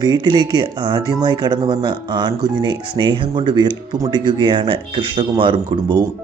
വീട്ടിലേക്ക് ആദ്യമായി കടന്നു വന്ന ആൺകുഞ്ഞിനെ സ്നേഹം കൊണ്ട് വീർപ്പ് മുട്ടിക്കുകയാണ് കൃഷ്ണകുമാറും കുടുംബവും.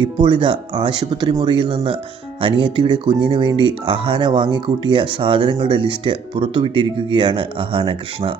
ഇപ്പോൾ ഇതാ ആശുപത്രി മുറിയിൽ നിന്ന് അനിയത്തിയുടെ കുഞ്ഞിനു വേണ്ടി അഹാന വാങ്ങിക്കൂട്ടിയ സാധനങ്ങളുടെ ലിസ്റ്റ് പുറത്തുവിട്ടിരിക്കുകയാണ് അഹാന കൃഷ്ണ.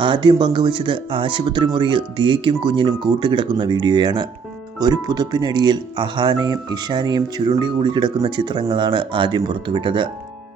ആദ്യം പങ്കുവച്ചത് ആശുപത്രി മുറിയിൽ ദിയയ്ക്കും കുഞ്ഞിനും കൂട്ടുകിടക്കുന്ന വീഡിയോയാണ്. ഒരു പുതപ്പിനടിയിൽ അഹാനയും ഇഷാനയും ചുരുണ്ടി കൂടി കിടക്കുന്ന ചിത്രങ്ങളാണ് ആദ്യം പുറത്തുവിട്ടത്.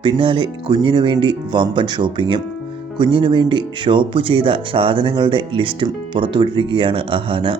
പിന്നാലെ കുഞ്ഞിനു വേണ്ടി വമ്പൻ ഷോപ്പിങ്ങും. കുഞ്ഞിനു വേണ്ടി ഷോപ്പ് ചെയ്ത സാധനങ്ങളുടെ ലിസ്റ്റും പുറത്തുവിട്ടിരിക്കുകയാണ് അഹാന.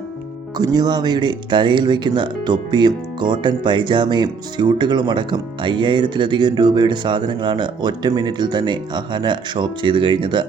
കുഞ്ഞുവാവയുടെ തലയിൽ വയ്ക്കുന്ന തൊപ്പിയും കോട്ടൺ പൈജാമയും സ്യൂട്ടുകളുമടക്കം അയ്യായിരത്തിലധികം രൂപയുടെ സാധനങ്ങളാണ് ഒറ്റ മിനിറ്റിൽ തന്നെ അഹാന ഷോപ്പ് ചെയ്തു കഴിഞ്ഞത്.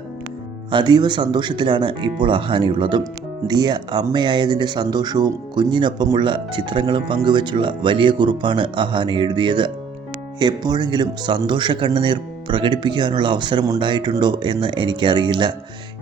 അതീവ സന്തോഷത്തിലാണ് ഇപ്പോൾ അഹാനയുള്ളതും. ദിയ അമ്മയായതിന്റെ സന്തോഷവും കുഞ്ഞിനൊപ്പമുള്ള ചിത്രങ്ങളും പങ്കുവച്ചുള്ള വലിയ കുറിപ്പാണ് അഹാന എഴുതിയത്. എപ്പോഴെങ്കിലും സന്തോഷ കണ്ണുനീർ പ്രകടിപ്പിക്കാനുള്ള അവസരമുണ്ടായിട്ടുണ്ടോ എന്ന് എനിക്കറിയില്ല.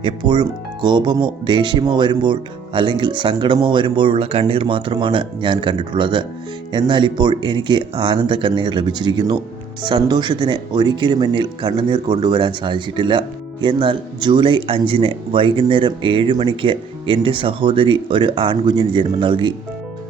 എപ്പോഴും കോപമോ ദേഷ്യമോ വരുമ്പോൾ അല്ലെങ്കിൽ സങ്കടമോ വരുമ്പോഴുള്ള കണ്ണീർ മാത്രമാണ് ഞാൻ കണ്ടിട്ടുള്ളത്. എന്നാൽ ഇപ്പോൾ എനിക്ക് ആനന്ദ കണ്ണീർ ലഭിച്ചിരിക്കുന്നു. സന്തോഷത്തിന് ഒരിക്കലും എന്നിൽ കണ്ണുനീർ കൊണ്ടുവരാൻ സാധിച്ചിട്ടില്ല. എന്നാൽ ജൂലൈ അഞ്ചിന് വൈകുന്നേരം ഏഴ് മണിക്ക് എന്റെ സഹോദരി ഒരു ആൺകുഞ്ഞിന് ജന്മം നൽകി.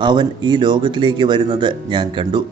അവൻ ഈ ലോകത്തിലേക്ക് വരുന്നത് ഞാൻ കണ്ടു.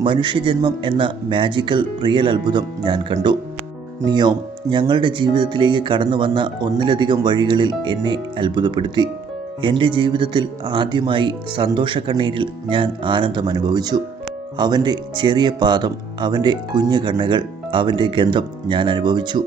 മനുഷ്യജന്മം എന്ന മാജിക്കൽ റിയൽ അത്ഭുതം ഞാൻ കണ്ടു. നിയോം ഞങ്ങളുടെ ജീവിതത്തിലേക്ക് കടന്നു വന്ന ഒന്നിലധികം വഴികളിൽ എന്നെ അത്ഭുതപ്പെടുത്തി. എന്റെ ജീവിതത്തിൽ ആദ്യമായി സന്തോഷക്കണ്ണീരിൽ ഞാൻ ആനന്ദം അനുഭവിച്ചു അവന്റെ ചെറിയ പാദം അവന്റെ കുഞ്ഞു കണ്ണുകൾ അവന്റെ ഗന്ധം ഞാൻ അനുഭവിച്ചു.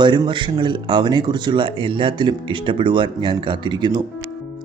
വരും വർഷങ്ങളിൽ അവനെക്കുറിച്ചുള്ള എല്ലാത്തിലും ഇഷ്ടപ്പെടുവാൻ ഞാൻ കാത്തിരിക്കുന്നു.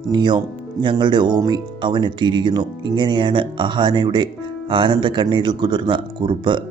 നിയോം ഞങ്ങളുടെ ഓമി അവൻ എത്തിയിരിക്കുന്നു ഇങ്ങനെയാണ് അഹാനയുടെ ആനന്ദ കണ്ണീരിൽ കുതിർന്ന കുറിപ്പ്.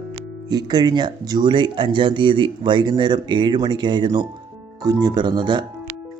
ഇക്കഴിഞ്ഞ ജൂലൈ അഞ്ചാം തീയതി വൈകുന്നേരം ഏഴ് മണിക്കായിരുന്നു കുഞ്ഞ് പിറന്നത്.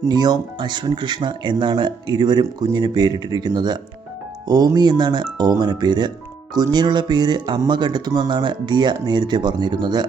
നിയോം അശ്വിൻ കൃഷ്ണ എന്നാണ് ഇരുവരും കുഞ്ഞിന് പേരിട്ടിരിക്കുന്നത്. ഓമി എന്നാണ് ഓമന പേര്. കുഞ്ഞിനുള്ള പേര് അമ്മ കണ്ടെത്തുമെന്നാണ് ദിയ നേരത്തെ പറഞ്ഞിരുന്നത്.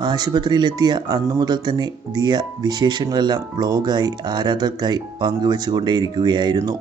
ആശുപത്രിയിലെത്തിയ അന്നു മുതൽ തന്നെ ദിയ വിശേഷങ്ങളെല്ലാം ബ്ലോഗായി ആരാധകർക്കായി പങ്കുവച്ചുകൊണ്ടേയിരിക്കുകയായിരുന്നു.